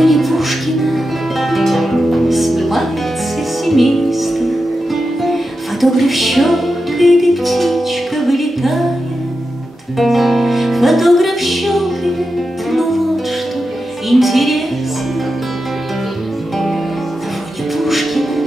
фоне Пушкина Снимается семейство. Фотограф щелкает и птичка вылетает. Фотограф щелкает, ну вот что интересно. На фоне Пушкина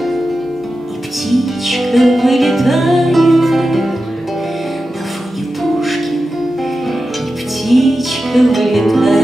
и птичка вылетает. На фоне Пушкина и птичка вылетает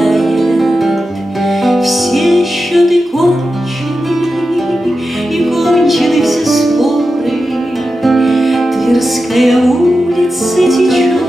Тверская улица течет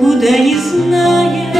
куда не зная,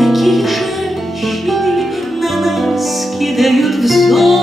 какие женщины на нас кидают взоры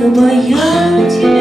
как обаятельно для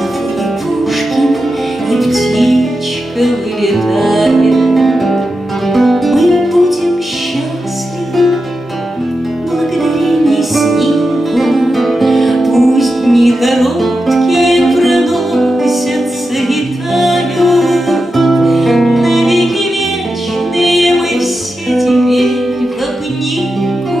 короткие проносятся и тают, Навеки вечные мы все теперь в обнимку.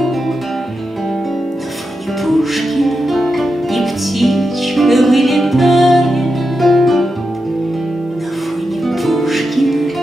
На фоне Пушкина и птичка вылетает, На фоне Пушкина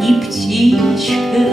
и птичка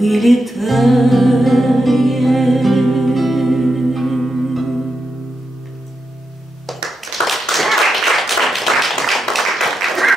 вылетает.